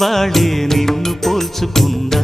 వాడే నిన్ను పోల్చుకుందా?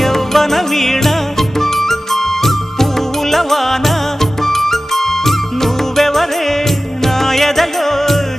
యవ్వన వీణ పూల వాన నువ్వెవరే? నా ఎదలో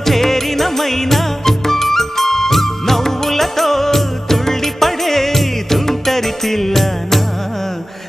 చేరినమైనా నవ్వులతో తుళ్ళిపడే తుంటరి పిల్లనా?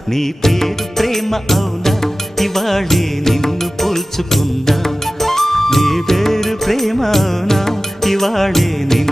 నీ పేరు ప్రేమ అవునా? ఇవాళే నిన్ను పోల్చుకుందా? പ്രേമ ഇവാളെ നിൻ